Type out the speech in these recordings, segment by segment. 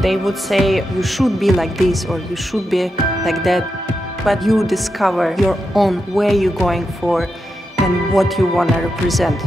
They would say you should be like this or you should be like that, but you discover your own where you're going for and what you want to represent.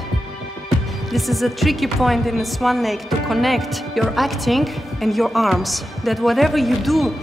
This is a tricky point in the Swan Lake to connect your acting and your arms. That whatever you do,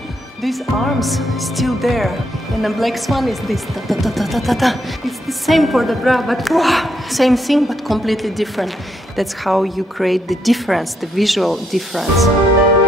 these arms still there. And the Black Swan is this ta ta ta. It's the same port de bras, but wah, same thing but completely different. That's how you create the difference, the visual difference.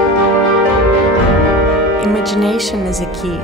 Imagination is a key.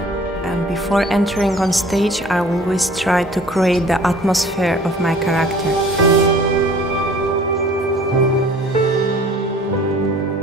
And before entering on stage, I always try to create the atmosphere of my character.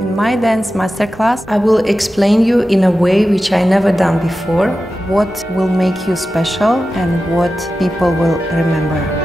In my dance masterclass, I will explain you in a way which I never done before what will make you special and what people will remember.